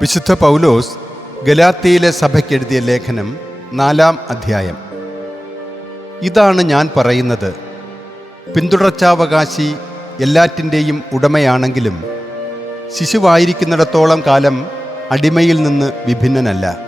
വിശുദ്ധ പൗലോസ് ഗലാത്തിയിലെ സഭയ്ക്കെഴുതിയ ലേഖനം നാലാം അധ്യായം. ഇതാണ് ഞാൻ പറയുന്നത്. പിന്തുടർച്ചാവകാശി എല്ലാറ്റിന്റെയും ഉടമയാണെങ്കിലും ശിശുവായിരിക്കുന്നിടത്തോളം കാലം അടിമയിൽ നിന്ന് വിഭിന്നനല്ല.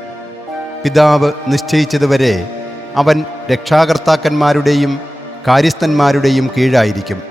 പിതാവ് നിശ്ചയിച്ചതുവരെ അവൻ രക്ഷാകർത്താക്കന്മാരുടെയും കാര്യസ്ഥന്മാരുടെയും കീഴായിരിക്കും.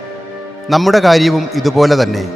നമ്മുടെ കാര്യവും ഇതുപോലെ തന്നെ.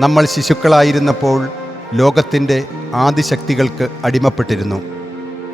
നമ്മൾ ശിശുക്കളായിരുന്നപ്പോൾ ലോകത്തിന്റെ ആദിശക്തികൾക്ക് അടിമപ്പെട്ടിരുന്നു.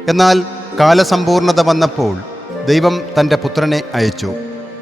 എന്നാൽ കാലസമ്പൂർണത വന്നപ്പോൾ ദൈവം തന്റെ പുത്രനെ അയച്ചു.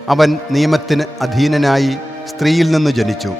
അവൻ നിയമത്തിന് അധീനനായി സ്ത്രീയിൽ നിന്ന് ജനിച്ചു.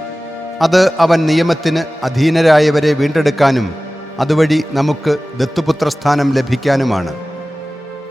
അത് അവൻ നിയമത്തിന് അധീനരായവരെ വീണ്ടെടുക്കാനും അതുവഴി നമുക്ക് ദത്തുപുത്രസ്ഥാനം ലഭിക്കാനുമാണ്.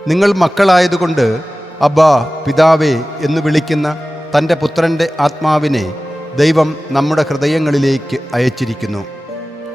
നിങ്ങൾ മക്കളായതുകൊണ്ട് അബ്ബാ പിതാവേ എന്ന് വിളിക്കുന്ന തന്റെ പുത്രന്റെ ആത്മാവിനെ ദൈവം നമ്മുടെ ഹൃദയങ്ങളിലേക്ക് അയച്ചിരിക്കുന്നു.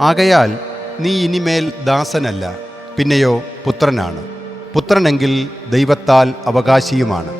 ആകയാൽ നീ ഇനിമേൽ ദാസനല്ല പിന്നെയോ പുത്രനാണ്. പുത്രനെങ്കിൽ ദൈവത്താൽ അവകാശിയുമാണ്.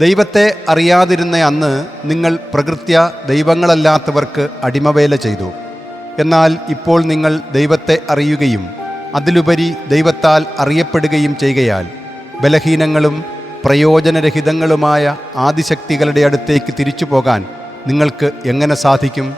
ദൈവത്തെ അറിയാതിരുന്ന അന്ന് നിങ്ങൾ പ്രകൃത്യ ദൈവങ്ങളല്ലാത്തവർക്ക് അടിമവേല ചെയ്തു. എന്നാൽ ഇപ്പോൾ നിങ്ങൾ ദൈവത്തെ അറിയുകയും അതിലുപരി ദൈവത്താൽ അറിയപ്പെടുകയും ചെയ്യുകയാൽ ബലഹീനങ്ങളും പ്രയോജനരഹിതങ്ങളുമായ ആദിശക്തികളുടെ അടുത്തേക്ക് തിരിച്ചു പോകാൻ നിങ്ങൾക്ക് എങ്ങനെ സാധിക്കും?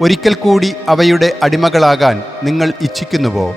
ഒരിക്കൽ കൂടി അവയുടെ അടിമകളാകാൻ നിങ്ങൾ ഇച്ഛിക്കുന്നുവോ?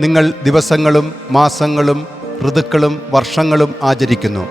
നിങ്ങൾ ദിവസങ്ങളും മാസങ്ങളും ഋതുക്കളും വർഷങ്ങളും ആചരിക്കുന്നു.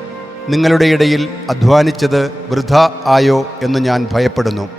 നിങ്ങളുടെ ഇടയിൽ അധ്വാനിച്ചത് വൃഥ ആയോ എന്ന് ഞാൻ ഭയപ്പെടുന്നു.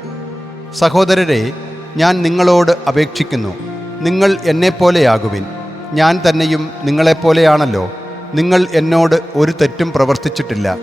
സഹോദരരെ ഞാൻ നിങ്ങളോട് അപേക്ഷിക്കുന്നു. നിങ്ങൾ എന്നെപ്പോലെയാകുവിൻ. ഞാൻ തന്നെയും നിങ്ങളെപ്പോലെയാണല്ലോ. നിങ്ങൾ എന്നോട് ഒരു തെറ്റും പ്രവർത്തിച്ചിട്ടില്ല.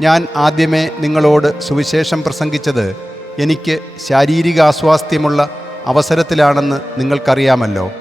ഞാൻ ആദ്യമേ നിങ്ങളോട് സുവിശേഷം പ്രസംഗിച്ചത് എനിക്ക് ശാരീരിക ആസ്വാസ്ഥ്യമുള്ള അവസരത്തിലാണെന്ന് നിങ്ങൾക്കറിയാമല്ലോ.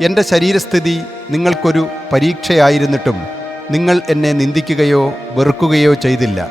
എന്റെ ശരീരസ്ഥിതി നിങ്ങൾക്കൊരു പരീക്ഷയായിരുന്നിട്ടും നിങ്ങൾ എന്നെ നിന്ദിക്കുകയോ വെറുക്കുകയോ ചെയ്തില്ല.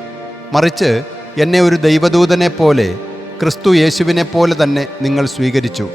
മറിച്ച് എന്നെ ഒരു ദൈവദൂതനെ പോലെ ക്രിസ്തു യേശുവിനെ പോലെ തന്നെ നിങ്ങൾ സ്വീകരിച്ചു.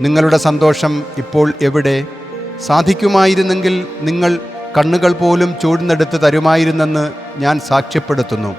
നിങ്ങളുടെ സന്തോഷം ഇപ്പോൾ എവിടെ? സാധിക്കുമായിരുന്നെങ്കിൽ നിങ്ങൾ കണ്ണുകൾ പോലും ചൂടുന്നെടുത്ത് തരുമായിരുന്നെന്ന് ഞാൻ സാക്ഷ്യപ്പെടുത്തുന്നു.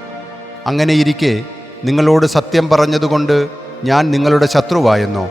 അങ്ങനെയിരിക്കെ നിങ്ങളോട് സത്യം പറഞ്ഞതുകൊണ്ട് ഞാൻ നിങ്ങളുടെ ശത്രുവായെന്നോ.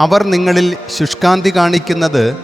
അവർ നിങ്ങളിൽ ശുഷ്കാന്തി കാണിക്കുന്നത്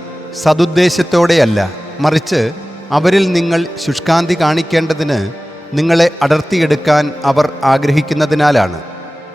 സതുദ്ദേശത്തോടെയല്ല. മറിച്ച് അവരിൽ നിങ്ങൾ ശുഷ്കാന്തി കാണിക്കേണ്ടതിന് നിങ്ങളെ അടർത്തിയെടുക്കാൻ അവർ ആഗ്രഹിക്കുന്നതിനാലാണ്.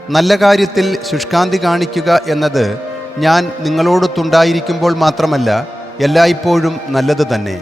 നല്ല കാര്യത്തിൽ ശുഷ്കാന്തി കാണിക്കുക എന്നത് ഞാൻ നിങ്ങളോടൊത്തുണ്ടായിരിക്കുമ്പോൾ മാത്രമല്ല എല്ലായ്പ്പോഴും നല്ലത് തന്നെ.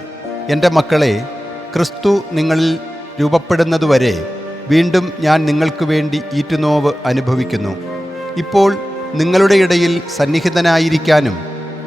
എന്റെ മക്കളെ ക്രിസ്തു നിങ്ങളിൽ രൂപപ്പെടുന്നതുവരെ വീണ്ടും ഞാൻ നിങ്ങൾക്ക് വേണ്ടി ഈറ്റുനോവ് അനുഭവിക്കുന്നു. ഇപ്പോൾ നിങ്ങളുടെ ഇടയിൽ സന്നിഹിതനായിരിക്കാനും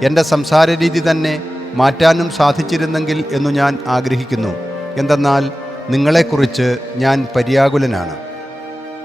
എന്റെ സംസാരരീതി തന്നെ മാറ്റാനും സാധിച്ചിരുന്നെങ്കിൽ എന്നു ഞാൻ ആഗ്രഹിക്കുന്നു. എന്തെന്നാൽ നിങ്ങളെക്കുറിച്ച് ഞാൻ പര്യാകുലനാണ്.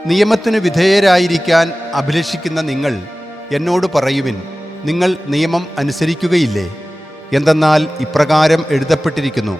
നിയമത്തിന് വിധേയരായിരിക്കാൻ അഭിലഷിക്കുന്ന നിങ്ങൾ എന്നോട് പറയുവിൻ നിങ്ങൾ നിയമം അനുസരിക്കുകയില്ലേ? എന്തെന്നാൽ ഇപ്രകാരം എഴുതപ്പെട്ടിരിക്കുന്നു.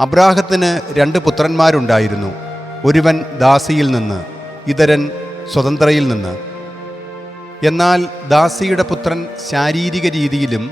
അബ്രാഹത്തിന് രണ്ട് പുത്രന്മാരുണ്ടായിരുന്നു. ഒരുവൻ ദാസിയിൽ നിന്ന് ഇതരൻ സ്വതന്ത്രയിൽ നിന്ന്. എന്നാൽ ദാസിയുടെ പുത്രൻ ശാരീരിക രീതിയിലും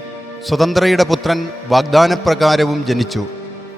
സ്വതന്ത്രയുടെ പുത്രൻ വാഗ്ദാനപ്രകാരവും ജനിച്ചു.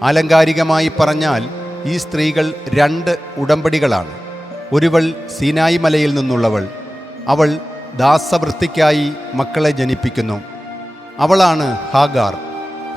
ആലങ്കാരികമായി പറഞ്ഞാൽ ഈ സ്ത്രീകൾ രണ്ട് ഉടമ്പടികളാണ്. ഒരുവൾ സീനായി മലയിൽ നിന്നുള്ളവൾ അവൾ ദാസവൃത്തിക്കായി മക്കളെ ജനിപ്പിക്കുന്നു. അവളാണ് ഹാഗാർ.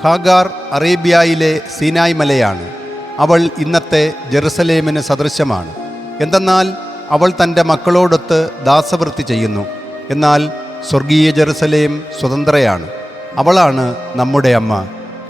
ഹാഗാർ അറേബ്യയിലെ സീനായ് മലയാണ്. അവൾ ഇന്നത്തെ ജെറുസലേമിന് സദൃശമാണ് എന്തെന്നാൽ അവൾ തന്റെ മക്കളോടൊത്ത് ദാസവൃത്തി ചെയ്യുന്നു. എന്നാൽ സ്വർഗീയ ജെറുസലേം സ്വതന്ത്രയാണ്. അവളാണ് നമ്മുടെ അമ്മ.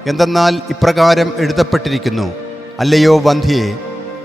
എന്തെന്നാൽ ഇപ്രകാരം എഴുതപ്പെട്ടിരിക്കുന്നു. അല്ലയോ വന്ധ്യയെ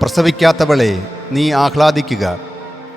പ്രസവിക്കാത്തവളെ നീ ആഹ്ലാദിക്കുക.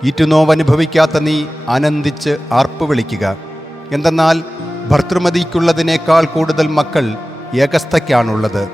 ഈറ്റുനോവനുഭവിക്കാത്ത നീ ആനന്ദിച്ച് ആർപ്പ് വിളിക്കുക. എന്തെന്നാൽ ഭർത്തൃമതിക്കുള്ളതിനേക്കാൾ കൂടുതൽ മക്കൾ ഏകസ്ഥയ്ക്കാണുള്ളത്.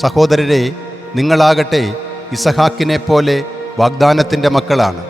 സഹോദരരെ നിങ്ങളാകട്ടെ ഇസഹാക്കിനെ പോലെ വാഗ്ദാനത്തിന്റെ മക്കളാണ്.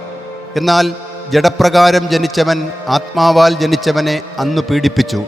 എന്നാൽ ജഡപ്രകാരം ജനിച്ചവൻ ആത്മാവാൽ ജനിച്ചവനെ അന്ന് പീഡിപ്പിച്ചു.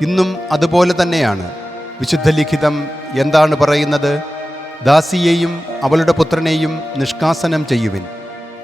ഇന്നും അതുപോലെ തന്നെയാണ്. വിശുദ്ധ ലിഖിതം എന്താണ് പറയുന്നത്? ദാസിയെയും അവളുടെ പുത്രനെയും നിഷ്കാസനം ചെയ്യുവിൻ.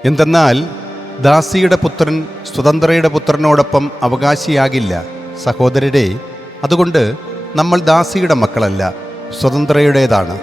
എന്തെന്നാൽ ദാസിയുടെ പുത്രൻ സ്വതന്ത്രയുടെ പുത്രനോടൊപ്പം അവകാശിയാകില്ല. സഹോദരരെ അതുകൊണ്ട് നമ്മൾ ദാസിയുടെ മക്കളല്ല സ്വതന്ത്രയുടേതാണ്.